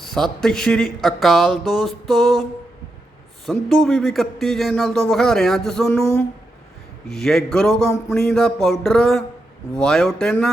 ਸਤਿ ਸ਼੍ਰੀ ਅਕਾਲ ਦੋਸਤੋ। ਸੰਧੂ ਬੀਬੀ 31 ਚੈਨਲ ਤੋਂ ਵਿਖਾ ਰਹੇ ਹਾਂ ਅੱਜ ਤੁਹਾਨੂੰ। ਯੈਗਰੋ ਕੰਪਨੀ ਦਾ ਪਾਊਡਰ ਵਾਇਓਟਿਨ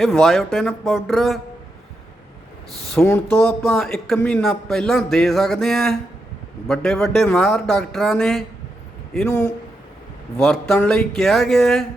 ਇਹ ਵਾਇਓਟਿਨ ਪਾਊਡਰ ਸੂਣ ਤੋਂ ਆਪਾਂ 1 ਮਹੀਨਾ ਪਹਿਲਾਂ ਦੇ ਸਕਦੇ ਹਾਂ। ਵੱਡੇ ਵੱਡੇ ਮਾਹਰ ਡਾਕਟਰਾਂ ਨੇ ਇਹਨੂੰ ਵਰਤਣ ਲਈ ਕਿਹਾ ਗਿਆ। ਹੈ।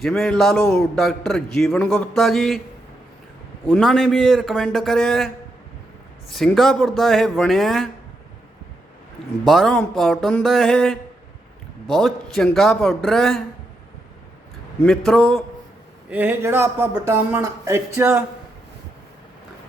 ਜਿਵੇਂ ਲਾ ਲਓ ਡਾਕਟਰ ਜੀਵਨ ਗੁਪਤਾ ਜੀ। ਉਹਨਾਂ ਨੇ ਵੀ ਇਹ ਰეკਮੈਂਡ ਕਰਿਆ ਸਿੰਗਾਪੁਰ ਦਾ ਇਹ ਬਣਿਆ ਹੈ। ਬਾਹਰੋਂ ਇੰਪੋਰਟਨ ਦਾ ਇਹ। ਬਹੁਤ ਚੰਗਾ ਪਾਊਡਰ ਹੈ। ਮਿੱਤਰੋ, ਇਹ ਜਿਹੜਾ ਆਪਾਂ ਵਿਟਾਮਿਨ ਐਚ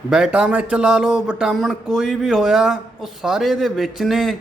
ਵਿਟਾਮਿਨ ਐਚ ਲਾ ਲਓ ਵਿਟਾਮਿਨ ਕੋਈ ਵੀ ਹੋਇਆ, ਉਹ ਸਾਰੇ ਇਹਦੇ ਵਿੱਚ ਨੇ।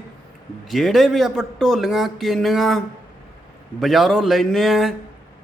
ਜਿਹੜੇ ਵੀ ਆਪਾਂ ਢੋਲੀਆਂ, ਕੇਨੀਆਂ ਬਾਜ਼ਾਰੋਂ ਲੈਨੇ ਆ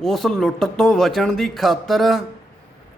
ਉਸ ਲੁੱਟ ਤੋਂ ਬਚਣ ਦੀ ਖਾਤਰ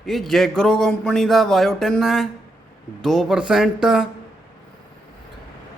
ਇਹ ਜੈਗਰੋ ਕੰਪਨੀ ਦਾ ਬਾਇਓਟਿਨ ਹੈ 2%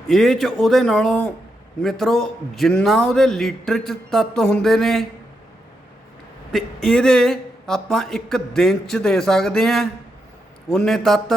ਇਹ ਚ ਉਹਦੇ ਨਾਲੋਂ ਮਿੱਤਰੋ ਜਿੰਨਾ ਉਹਦੇ ਲੀਟਰ ਚ ਤੱਤ ਹੁੰਦੇ ਨੇ, ਤੇ ਇਹਦੇ ਆਪਾਂ ਇੱਕ ਦਿਨ ਚ ਦੇ ਸਕਦੇ ਆ ਉਹਨੇ ਤੱਤ,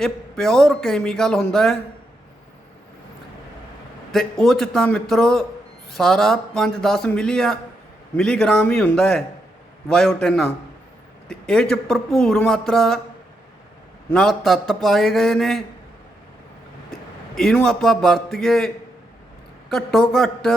ਇਹ ਪਿਓਰ ਕੈਮੀਕਲ ਹੁੰਦਾ ਹੈ। ਤੇ ਉਹ ਚ ਤਾਂ ਮਿੱਤਰੋ ਸਾਰਾ 5-10 ਮਿਲੀਆ ਮਿਲੀਗ੍ਰਾਮ ਹੀ ਹੁੰਦਾ ਹੈ ਬਾਇਓਟਿਨ ਤੇ ਇਹ ਚ ਭਰਪੂਰ ਮਾਤਰਾ ਨਾਲ ਤੱਤ ਪਾਏ ਗਏ ਨੇ। ਇਹਨੂੰ ਆਪਾਂ ਵਰਤੀਏ ਘੱਟੋ ਘੱਟ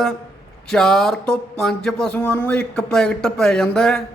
4 ਤੋਂ 5 ਪਸ਼ੂਆਂ ਨੂੰ ਇੱਕ ਪੈਕਟ ਪੈ ਜਾਂਦਾ ਹੈ।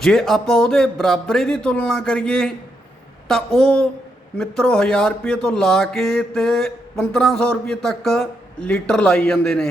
ਜੇ ਆਪਾਂ ਉਹਦੇ ਬਰਾਬਰੇ ਦੀ ਤੁਲਨਾ ਕਰੀਏ, ਤਾਂ ਉਹ ਮਿੱਤਰੋ 1000 ਰੁਪਏ ਤੋਂ ਲਾ ਕੇ ਤੇ 1500 ਰੁਪਏ ਤੱਕ ਲੀਟਰ ਲਾਈ ਜਾਂਦੇ ਨੇ।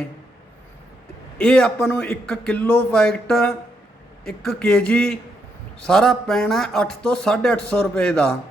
ਇਹ ਆਪਾਂ ਨੂੰ 1 ਕਿਲੋ ਪੈਕਟ 1 ਕੇਜੀ ਸਾਰਾ ਪੈਣਾ 8 ਤੋਂ 850 ਰੁਪਏ ਦਾ।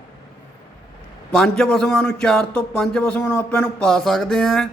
ਪੰਜ ਪਸ਼ੂਆਂ ਨੂੰ 4 ਤੋਂ 5 ਪਸ਼ੂਆਂ ਨੂੰ ਆਪਾਂ ਨੂੰ ਪਾ ਸਕਦੇ ਆ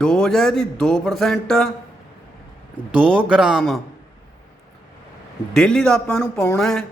ਡੋਜ਼ ਹੈ ਇਹਦੀ 2% 2 ਗ੍ਰਾਮ। ਡੇਲੀ ਦਾ ਆਪਾਂ ਨੂੰ ਪਾਉਣਾ ਹੈ।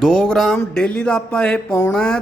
2 ਗ੍ਰਾਮ ਡੇਲੀ ਦਾ ਆਪਾਂ ਇਹ ਪਾਉਣਾ ਹੈ।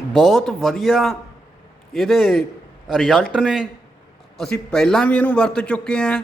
ਬਹੁਤ ਵਧੀਆ ਇਹਦੇ ਰਿਜ਼ਲਟ ਨੇ। ਅਸੀਂ ਪਹਿਲਾਂ ਵੀ ਇਹਨੂੰ ਵਰਤ ਚੁੱਕੇ ਆਂ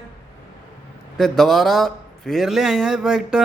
ਤੇ ਦੁਬਾਰਾ ਫੇਰ ਲਿਆਏ ਆ ਇਹ ਪੈਕਟ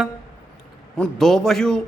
ਹੁਣ ਦੋ ਪਸ਼ੂ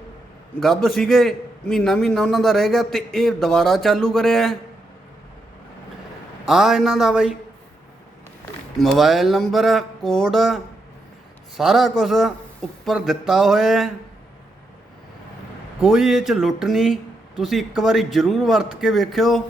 ਗੱਭ ਸੀਗੇ, ਮਹੀਨਾ ਮਹੀਨਾ ਉਹਨਾਂ ਦਾ ਰਹਿ ਗਿਆ ਤੇ ਇਹ ਦੁਬਾਰਾ ਚਾਲੂ ਕਰਿਆ ਆ ਇਹਨਾਂ ਦਾ ਬਾਈ, ਮੋਬਾਈਲ ਨੰਬਰ, ਕੋਡ, ਸਾਰਾ ਕੁਝ ਉੱਪਰ ਦਿੱਤਾ ਹੋਇਆ ਹੈ। ਕੋਈ ਇਹ ਚ ਲੁੱਟ ਨਹੀਂ, ਤੁਸੀਂ ਇੱਕ ਵਾਰੀ ਜ਼ਰੂਰ ਵਰਤ ਕੇ ਵੇਖਿਓ।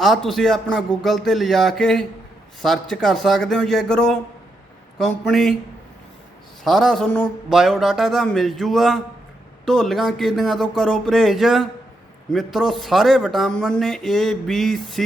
ਆ ਤੁਸੀਂ ਆਪਣਾ ਗੂਗਲ ਤੇ ਲਿਜਾ ਕੇ ਸਰਚ ਕਰ ਸਕਦੇ ਹੋ ਜੇ ਕਰੋ ਕੰਪਨੀ, ਸਾਰਾ ਤੁਹਾਨੂੰ ਬਾਇਓ ਡਾਟਾ ਦਾ ਮਿਲ ਜੂਗਾ। ਢੋਲੀਆਂ ਕਿੰਨੀਆਂ ਤੋਂ ਕਰੋ ਪਰਹੇਜ਼। ਮਿੱਤਰੋ, ਸਾਰੇ ਵਿਟਾਮਿਨ ਨੇ A, B, C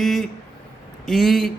E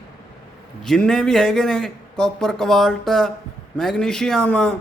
ਜਿੰਨੇ ਵੀ ਹੈਗੇ ਨੇ, ਕਾਪਰ, ਕਵਾਲਟ, ਮੈਗਨੀਸ਼ੀਅਮ,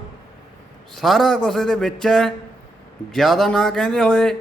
ਸਾਰਾ ਕੁਝ ਇਹਦੇ ਵਿੱਚ ਹੈ। ਜ਼ਿਆਦਾ ਨਾ ਕਹਿੰਦੇ ਹੋਏ।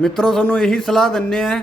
ਮਿੱਤਰੋ, ਤੁਹਾਨੂੰ ਇਹੀ ਸਲਾਹ ਦਿੰਨੇ ਆ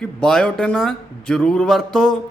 ਕਿ ਬਾਇਓਟਿਨ ਜ਼ਰੂਰ ਵਰਤੋ।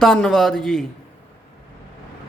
ਧੰਨਵਾਦ ਜੀ।